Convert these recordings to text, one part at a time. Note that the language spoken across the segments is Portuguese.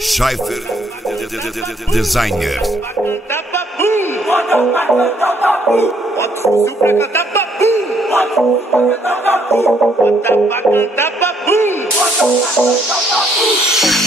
Scheifer Designer.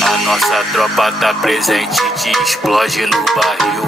A nossa tropa tá presente, te explode no barril.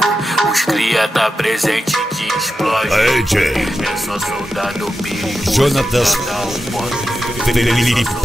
Os cria tá presente, te explode. Aí, Jay. É só soldado perigoso. Jonatas um um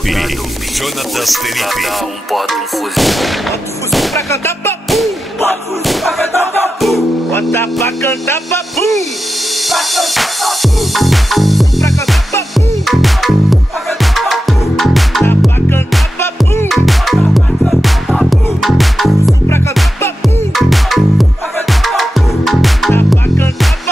Felipe. Jonatas Felipe. Cada um bota um fuzil. Bota o fuzil pra cantar papum. Bota o fuzil pra cantar papum. Bota pra cantar papum.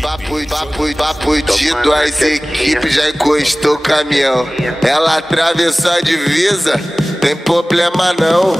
Papo, papo, papo tido, as equipes já encostou o caminhão. Ela atravessou a divisa, tem problema não.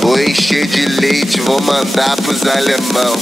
Vou encher de leite, vou mandar pros alemão.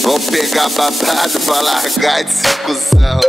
Vão pegar babado pra largar de discussão.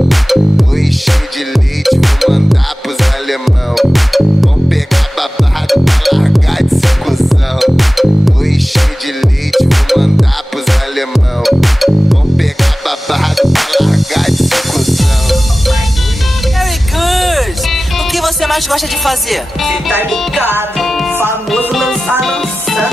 Gosta de fazer? Você tá ligado? Famoso lançar lança.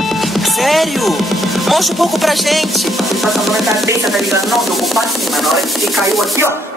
Sério? Mostra um pouco pra gente. Você passa a mão na cabeça, tá ligado? Não, jogou pra cima. Na hora que você caiu aqui, ó.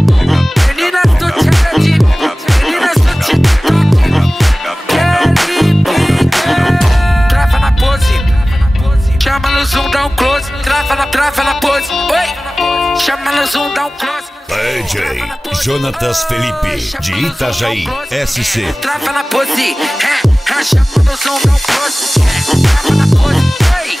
Carlinhos. DJ Jonatas Felipe de Itajaí, SC. Trava na pose, é, é, racha no som, dá um cross. Trava na pose, ei.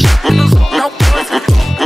Chapa no som, dá um cross.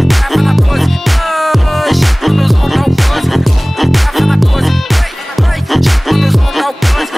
Trava na pose, ei. Chapa no som, dá um cross. Trava na pose, ei. ei. Chapa no som, dá um cross.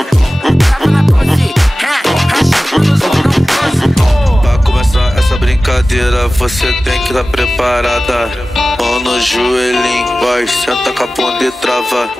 Trava na pose, é, racha no som, dá um cross. Pra começar essa brincadeira, você tem que estar tá preparada. No joelhinho, vai, senta com a bunda e trava.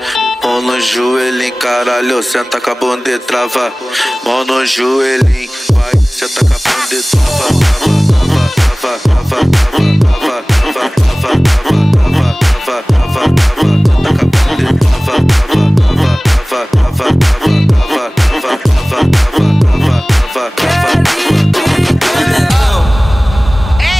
Mão no joelhinho, caralho, senta com a bunda e trava. Mão no joelhinho, vai, senta com a bunda e trava. Trava, trava, trava, trava,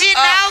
Original,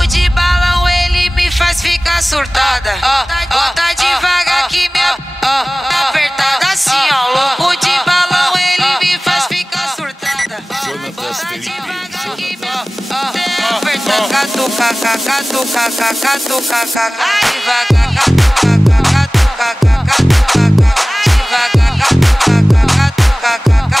Catuca, catuca, catuca, catuca, devagar. Catuca, catuca, catuca, devagar. Catuca, catuca, catuca,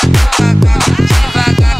devagar.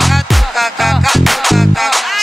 Catuca, catuca,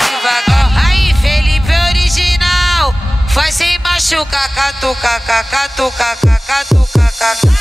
devagar. Aí, Felipe original, faz sem machucar. Catuca, catuca, catuca, devagar.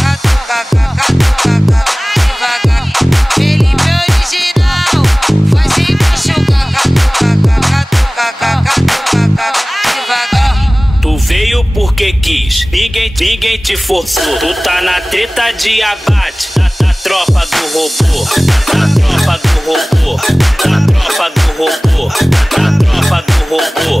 Porque quis, ninguém, ninguém te forçou. Tu tá na treta de abate, da, da tropa do robô, da tropa do robô, da tropa do robô, da tropa do robô,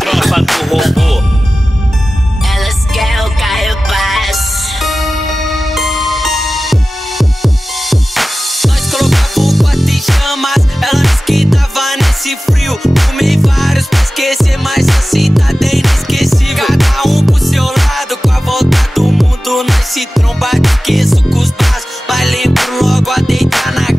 tropa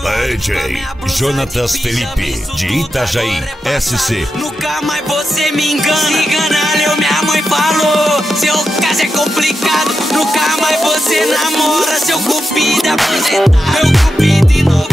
blusa Jonatas Felipe, de Itajaí. SC. Nunca mais você me engana. Se enganar, eu minha mãe falou. Seu caso é complicado, nunca mais você namora, seu cupido é aposentado. Meu